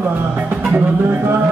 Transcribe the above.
Mama, Mama,